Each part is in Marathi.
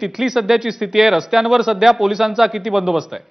तिथली सध्याची स्थिती आहे रस्त्यांवर सध्या पोलिसांचा किती बंदोबस्त आहे?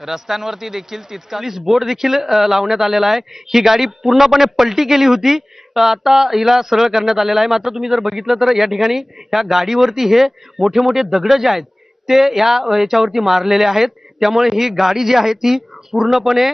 रस्त्यांवरती देखील तितका पोलीस बोर्ड देखील लावण्यात आलेला आहे. ही गाडी पूर्णपणे पलटी केली होती. आता हिला सरळ करण्यात आलेला आहे. मात्र तुम्ही जर बघितलं तर या ठिकाणी ह्या गाडीवरती हे मोठे मोठे दगड जे आहेत ते या याच्यावरती मारलेले आहेत. त्यामुळे ही गाडी जी आहे ती पूर्णपणे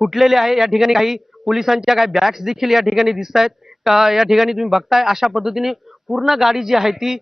फुटलेली आहे. या ठिकाणी काही पोलिसांच्या काही बॅग्स देखील या ठिकाणी दिसत आहेत या ठिकाणी तुम्ही बघताय अशा पद्धतीने पूर्ण गाडी जी आहे ती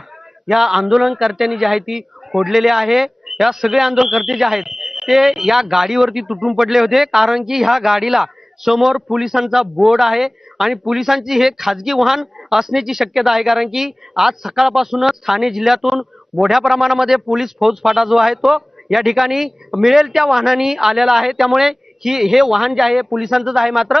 या आंदोलनकर्त्यांनी जी आहे ती फोडलेली आहे. या सगळे आंदोलनकर्ते जे आहेत ते या गाडीवरती तुटून पडले होते कारण की ह्या गाडीला समोर पोलिसांचा बोर्ड आहे आणि पोलिसांची हे खाजगी वाहन असण्याची शक्यता आहे कारण की आज सकाळपासूनच ठाणे जिल्ह्यातून मोठ्या प्रमाणामध्ये पोलीस फौजफाटा जो आहे तो या ठिकाणी मिळेल त्या वाहनाने आलेला आहे. त्यामुळे ही हे वाहन जे आहे पोलिसांचंच आहे मात्र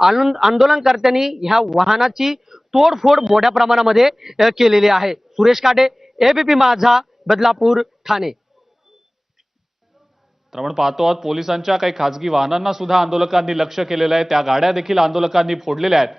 आंदोलनकर्त्यांनी ह्या वाहनाची तोडफोड मोठ्या प्रमाणामध्ये केलेली आहे. सुरेश काटे एबीपी माझा बदलापूर ठाणे. तर आपण पाहतो आहोत पोलिसांच्या काही खाजगी वाहनांना सुद्धा आंदोलकांनी लक्ष केलेलं आहे. त्या गाड्या देखील आंदोलकांनी फोडलेल्या आहेत.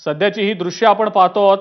सध्याची ही दृश्य आपण पाहतो आहोत.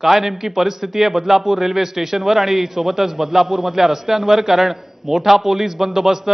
काय नेमकी परिस्थिती आहे बदलापूर रेल्वे स्टेशनवर आणि सोबतच बदलापूरमधल्या रस्त्यांवर कारण मोठा पोलीस बंदोबस्त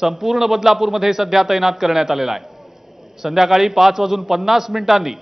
संपूर्ण बदलापूरमध्ये सध्या तैनात करण्यात आलेला आहे. संध्याकाळी पाच वाजून पन्नास मिनिटांनी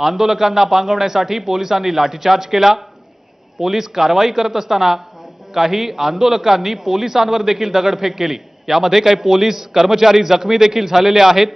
आंदोलकांना पांगवण्यासाठी पोलिसांनी लाठीचार्ज केला. पोलीस कारवाई करत असताना काही आंदोलकांनी पोलिसांवर देखील दगडफेक केली. यामध्ये काही पोलीस कर्मचारी जखमी देखील झालेले आहेत.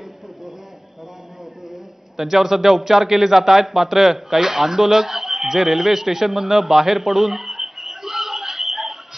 त्यांच्यावर सध्या उपचार केले जात आहेत. मात्र काही आंदोलक जे रेल्वे स्टेशनमधनं बाहेर पडून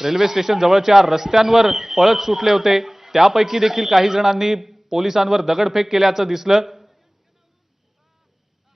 रेल्वे स्टेशन जवळच्या रस्त्यांवर पळत सुटले होते. त्यापैकी देखील काही जणांनी पोलिसांवर दगडफेक केल्याचं दिसलं.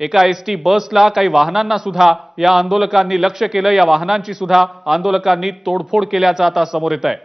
एका एस टी बसला काही वाहनांना सुद्धा या आंदोलकांनी लक्ष केलं या वाहनांची सुद्धा आंदोलकांनी तोडफोड केल्याचं आता समोर येत आहे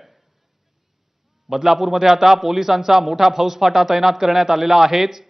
बदलापूरमध्ये आता पोलिसांचा मोठा फौजफाटा तैनात करण्यात आलेला आहेच.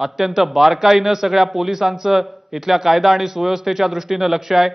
अत्यंत बारकाईनं सगळ्या पोलिसांचं इथल्या कायदा आणि सुव्यवस्थेच्या दृष्टीनं लक्ष आहे.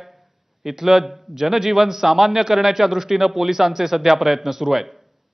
इथलं जनजीवन सामान्य करण्याच्या दृष्टीनं पोलिसांचे सध्या प्रयत्न सुरू आहेत.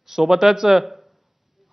सोबतच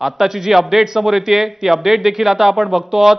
आत्ताची जी अपडेट समोर येते ती अपडेट देखील आता आपण बघतो आहोत.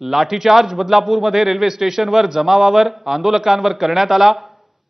लाठीचार्ज बदलापूरमध्ये रेल्वे स्टेशनवर जमावावर आंदोलकांवर करण्यात आला.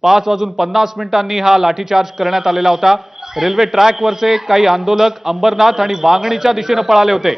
पाच वाजून पन्नास मिनिटांनी हा लाठीचार्ज करण्यात आलेला होता. रेल्वे ट्रॅकवरचे काही आंदोलक अंबरनाथ आणि वांगणीच्या दिशेनं पळाले होते.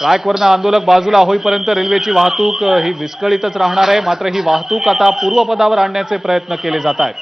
ट्रॅकवरनं आंदोलक बाजूला होईपर्यंत रेल्वेची वाहतूक ही विस्कळीतच राहणार आहे. मात्र ही वाहतूक आता पूर्वपदावर आणण्याचे प्रयत्न केले जात आहेत.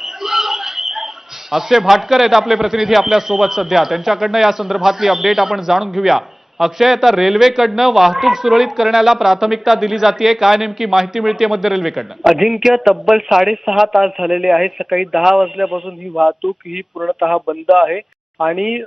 अक्षय भाटकर आहेत आपले प्रतिनिधी आपल्यासोबत सध्या. त्यांच्याकडनं या संदर्भातली अपडेट आपण जाणून घेऊया. अक्षय आता रेल्वेकडनं वाहतूक सुरळीत करण्याला प्राथमिकता दिली जाते काय नेमकी माहिती मिळते मध्य रेल्वेकडनं? अजिंक्य तब्बल साडेसहा तास झालेले आहेत. सकाळी दहा वाजल्यापासून ही वाहतूक ही पूर्णतः बंद आहे. आणि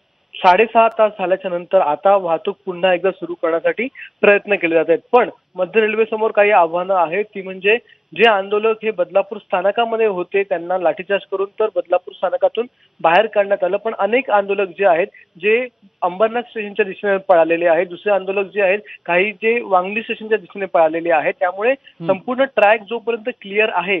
साडेसहा तास झाल्याच्यानंतर आता वाहतूक पुन्हा एकदा सुरू करण्यासाठी प्रयत्न केले जात आहेत. पण मध्य रेल्वे समोर काही आव्हानं आहेत. ती म्हणजे जे आंदोलक हे बदलापूर स्थानकामध्ये होते त्यांना लाठीचार्ज करून तर बदलापूर स्थानकातून बाहेर काढण्यात आलं. पण अनेक आंदोलक जे आहेत जे अंबरनाथ स्टेशनच्या दिशेने पळालेले आहेत दुसरे आंदोलक जे आहेत काही जे वांगली स्टेशनच्या दिशेने पळालेले आहेत त्यामुळे संपूर्ण ट्रॅक जोपर्यंत क्लिअर आहे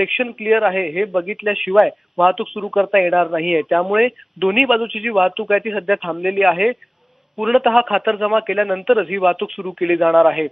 सेक्शन क्लिअर आहे हे बघितल्याशिवाय वाहतूक सुरू करता येणार नाहीये. त्यामुळे दोन्ही बाजूची जी वाहतूक आहे ती सध्या थांबलेली आहे. पूर्णतः खातरजमा केल्यानंतरच ही वाहतूक सुरू केली जाणार आहे.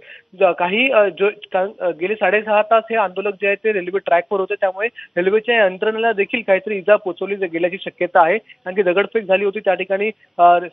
काही जो गेले साडेसहा तास हे आंदोलक जे आहेत ते रेल्वे ट्रॅकवर होते. त्यामुळे रेल्वेच्या यंत्रणेला देखील काहीतरी इजा पोचवली गेल्याची शक्यता आहे. कारण की दगडफेक झाली होती त्या ठिकाणी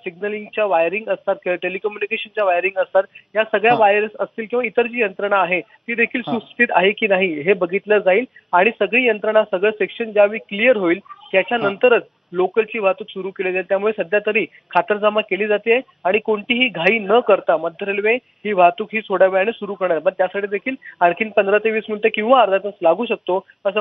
सिग्नलिंगच्या वायरिंग असतात किंवा टेलिकम्युनिकेशनच्या वायरिंग असतात. या सगळ्या. वायर्स असतील किंवा इतर जी यंत्रणा आहे ती देखील. सुस्थित आहे की नाही हे बघितलं जाईल. आणि सगळी यंत्रणा सगळं सेक्शन ज्यावेळी क्लिअर होईल त्याच्यानंतरच लोकलची वाहतूक सुरू केली जाईल. त्यामुळे सध्या तरी खातरजमा केली जाते आणि कोणतीही घाई न करता मध्य रेल्वे ही वाहतूक ही थोड्या वेळाने सुरू करणार. पण त्यासाठी देखील आणखीन पंधरा ते वीस मिनिटं किंवा अर्धा तास लागू शकतो असं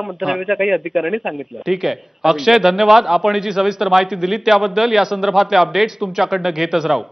मध्य. रेल्वेच्या काही अधिकाऱ्यांनी सांगितलं. ठीक आहे. अक्षय धन्यवाद. आपण ही जी सविस्तर माहिती दिली त्याबद्दल या संदर्भातले अपडेट्स तुमच्याकडनं घेतच राहू.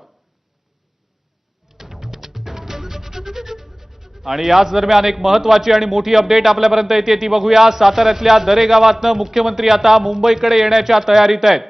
आणि याच दरम्यान एक महत्वाची आणि मोठी अपडेट आपल्यापर्यंत येते ती बघूया. साताऱ्यातल्या दरे गावातनं मुख्यमंत्री आता मुंबईकडे येण्याच्या तयारीत आहेत.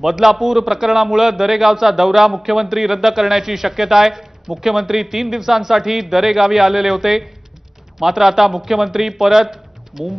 बदलापूर प्रकरणामुळे दरेगावचा दौरा मुख्यमंत्री रद्द करण्याची शक्यता आहे. मुख्यमंत्री तीन दिवसांसाठी दरेगावी आलेले होते. मात्र आता मुख्यमंत्री परत मुंबई